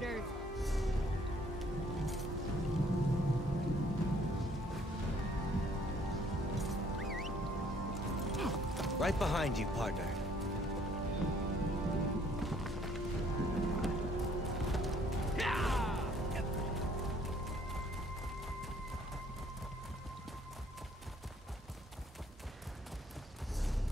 murdered! Right behind you, partner.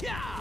Yeah!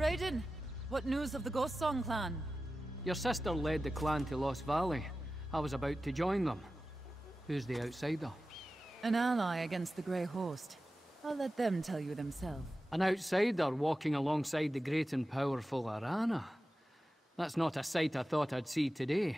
Raiden, what news of the Ghost Song clan? Your sister led the clan to Lost Valley. I was about to join them. Who's the outsider? An ally against the Grey Host. I'll let them tell you themselves. An outsider walking alongside the great and powerful Arana. That's not a sight I thought I'd see today.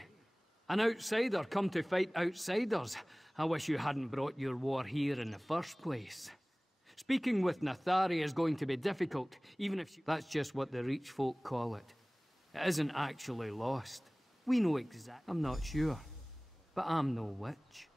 An outsider come to fight outsiders. I wish you hadn't brought your war here in the first place. Speaking with Nathari is going to be difficult, even if she... That's just what the Reach folk call it. It isn't actually lost. We know exactly... I'm not sure. But I'm no witch.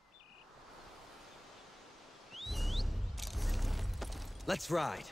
Let's ride.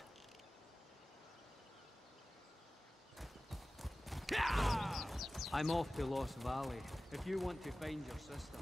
I'm off to Lost Valley. If you want to find your sister.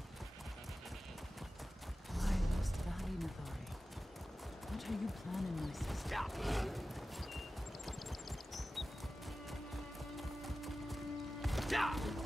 What are you planning, my sister? This Grey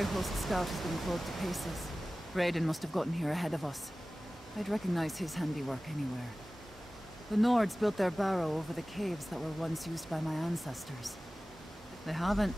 Host scout has been clawed to pieces. Raiden must have gotten here ahead of us. I'd recognize his handiwork anywhere. The Nords built their barrow over the caves that were once used by my ancestors. They haven't.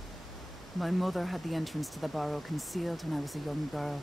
My mother had the entrance to the barrow concealed when I was a young girl.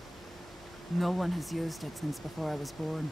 No one has used it since before I was born.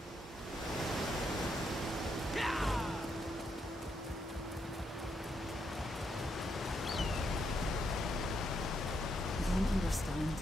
I don't understand.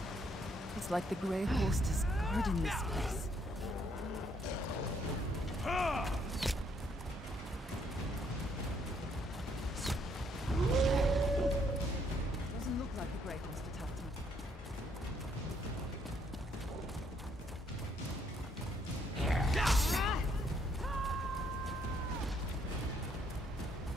It's like the Grey Host is guarding this place.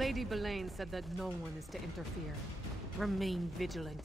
Lady Belain said that no one is to interfere. Remain vigilant.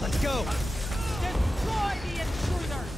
Let's go! Destroy the intruders!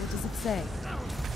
What does it say?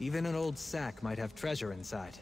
Even an old sack might have treasure inside.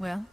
Well,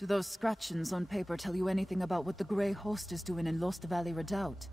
do those scratchings on paper tell you anything about what the Grey Host is doing in Lost Valley Redoubt?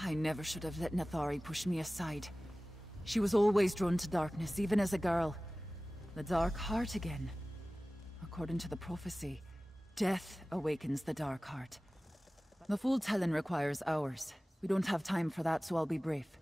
I never should have let Nathari push me aside. She was always drawn to darkness, even as a girl. The Dark Heart again. According to the prophecy, death awakens the Dark Heart. The full telling requires hours. We don't have time for that, so I'll be brief.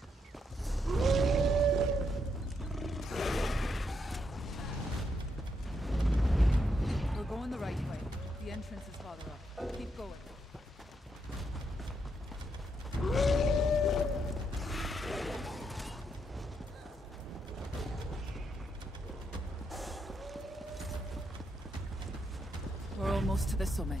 Almost to the summit.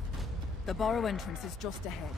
The Barrow entrance is just ahead.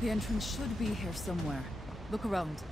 The entrance should be here somewhere. Look around.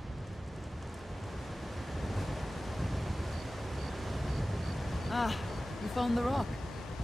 Ah, you found the rock.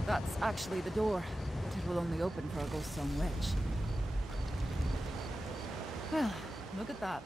That's actually the door, but it will only open for a ghost song witch. Well, look at that.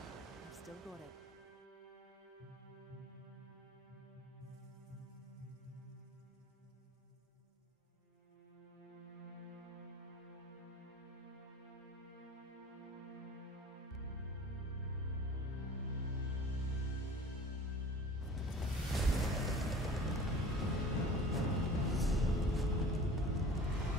I've still got it.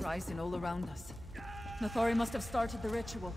Rising all around us. Nathari must have started the ritual.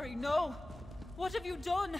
Nathari, no! What have you done?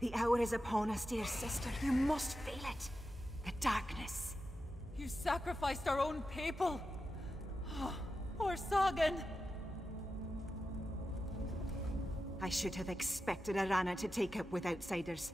The hour is upon us, dear sister. You must feel it. The darkness. You sacrificed our own people! Oh, poor Sagan! I should have expected Arana to take up with outsiders.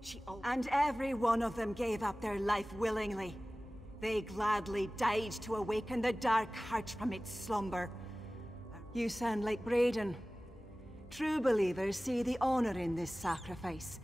She and every one of them gave up their life willingly. They gladly died to awaken the dark heart from its slumber. You sound like Braden. True believers see the honor in this sacrifice,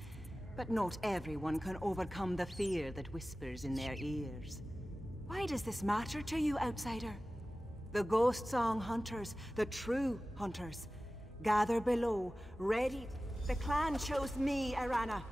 but not everyone can overcome the fear that whispers in their ears. Why does this matter to you, outsider? The ghost song hunters, the true hunters, gather below, ready. The clan chose me, Arana.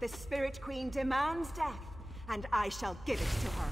The Spirit Queen demands death, and I shall give it to her.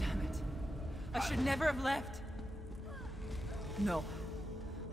Damn it. I should never have left. No.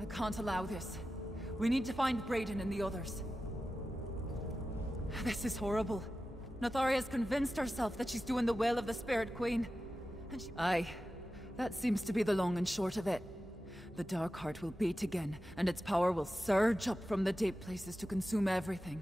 I can't allow this. We need to find Brayden and the others. This is horrible. Nathari has convinced herself that she's doing the will of the Spirit Queen. And she- Aye. That seems to be the long and short of it. The Dark Heart will beat again, and its power will surge up from the deep places to consume everything.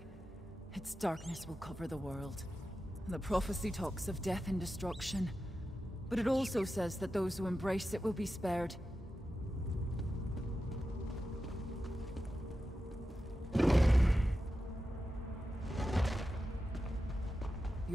Its darkness will cover the world. The prophecy talks of death and destruction. But it also says that those who embrace it will be spared.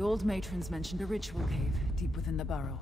The old matrons mentioned a ritual cave deep within the burrow.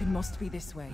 It must be this way.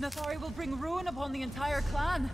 Nathari will bring ruin upon the entire clan!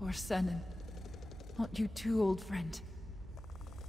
Poor Senin. Not you too, old friend.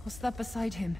What's that beside him?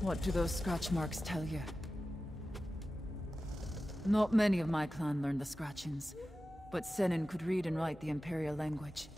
What do those scratch marks tell you? Not many of my clan learned the scratchings, but Senin could read and write the Imperial language.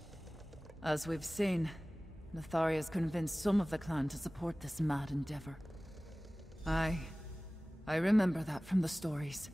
As we've seen, Nathari has convinced some of the clan to support this mad endeavor. I... I remember that from the stories.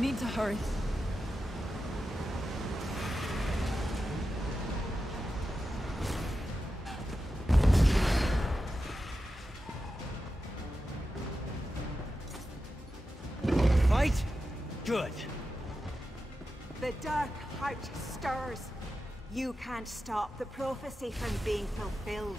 We need to hurry. Fight? Good. The Dark Heart stirs. You can't stop the prophecy from being fulfilled.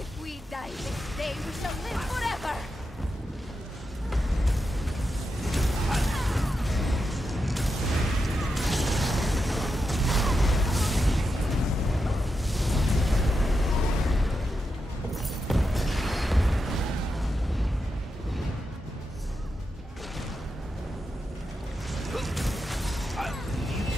If we die this day, we shall live forever!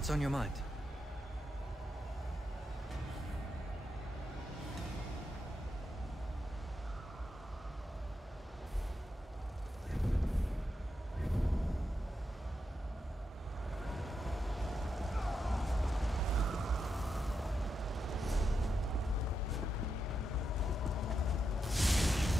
What's on your mind?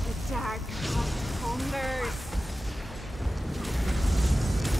The Dark.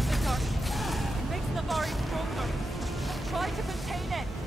The dark makes Nathari stronger. Try to contain it.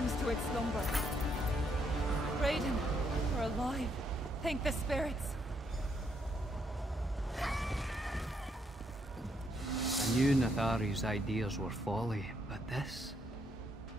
Returns to its slumber. Raiden, we're alive. Thank the spirits. I knew Nathari's ideas were folly, but this...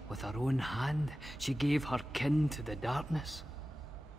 With her own hand, she gave her kin to the darkness.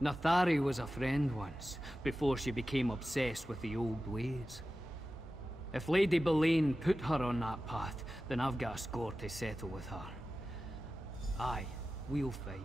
Nathari was a friend once, before she became obsessed with the old ways. If Lady Belain put her on that path, then I've got a score to settle with her. Aye, we'll fight.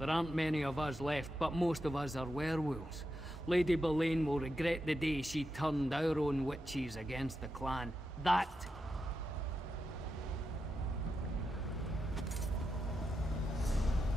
There aren't many of us left, but most of us are werewolves. Lady Belain will regret the day she turned our own witches against the clan. That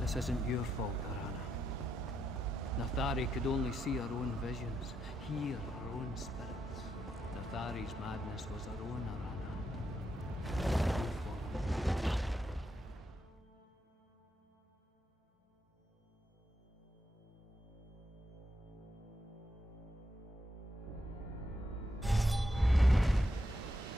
This isn't your fault, Arana. Nathari could only see her own visions, hear her own spirits. Nathari's madness was her own, Arana.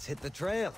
Let's hit the trail.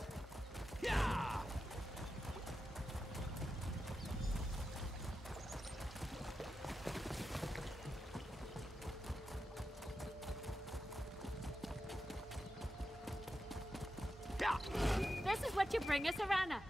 This is what you bring us, Arana.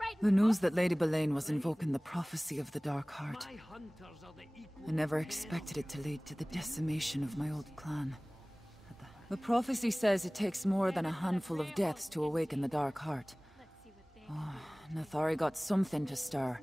Right. The news that Lady Belain was invoking the prophecy of the Dark Heart. My hunters are the equal I never expected it to lead to the decimation of my old clan. The prophecy says it takes more than a handful of deaths to awaken the Dark Heart. Oh, Nathari got something to stir.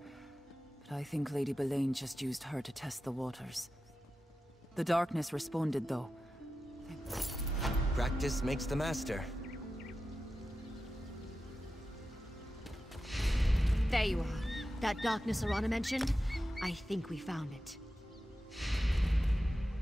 But I think Lady Belain just used her to test the waters. The darkness responded, though. Practice makes the master. There you are. That darkness Arana mentioned? I think we found it.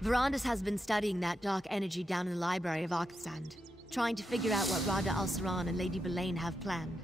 Verandis has been studying that dark energy down in the library of Arkthzand, trying to figure out what Rada al-Saran and Lady Belain have planned.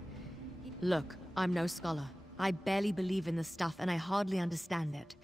Look, I'm no scholar. I barely believe in the stuff and I hardly understand it.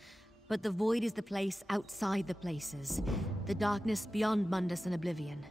But the void is the place outside the places. The darkness beyond Mundus and Oblivion.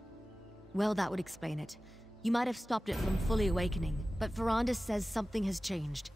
Well, that would explain it. You might have stopped it from fully awakening, but Verandis says something has changed.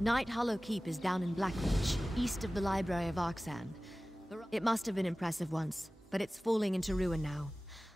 Night Hollow Keep is down in Blackreach, east of the Library of Arkthzand. It must have been impressive once, but it's falling into ruin now.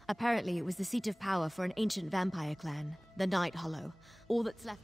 Apparently, it was the seat of power for an ancient vampire clan, the Night Hollow. All that's left.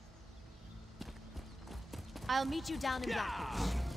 I'll meet you down in Blackreach.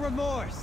Remorse!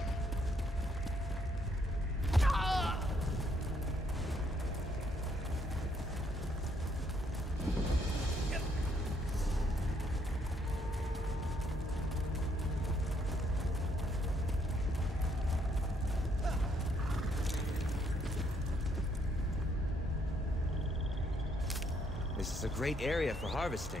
This is a great area for harvesting.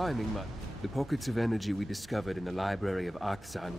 Timing, man. The pockets of energy we discovered in the library of you!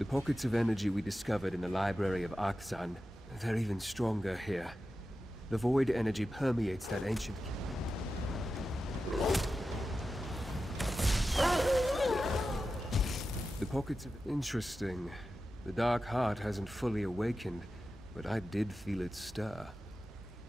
The pockets of energy we discovered in the library of Arkthzand, they're even stronger here. The void energy permeates that ancient... pockets of... Interesting. The Dark Heart hasn't fully awakened, but I did feel it stir.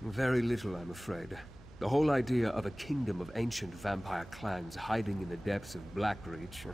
Very little, I'm afraid. The whole idea of a kingdom of ancient vampire clans hiding in the depths of Blackreach.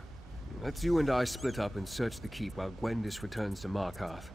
Let's you and I split up and search the keep while Gwendis returns to Markarth.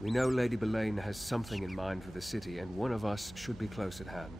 We know Lady Belain has something in mind for the city, and one of us should be close at hand.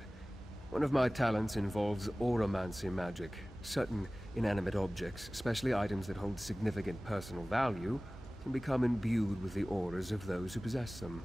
One of my talents involves auramancy magic. Certain inanimate objects, especially items that hold significant personal value, can become imbued with the auras of those who possess them.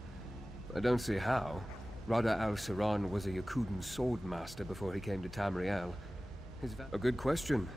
I don't see how. Rada al-Saran was a Yokudan swordmaster before he came to Tamriel. A good question.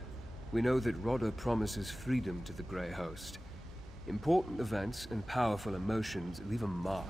We know that Rada promises freedom to the Grey Host. Important events and powerful emotions leave a mark.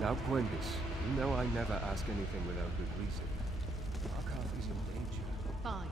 Now, Gwendis, you know I never ask anything without good reason. Arkarth is in danger. Fine.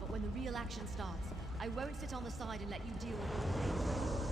But when the real action starts, I won't sit on the side and let you deal with it.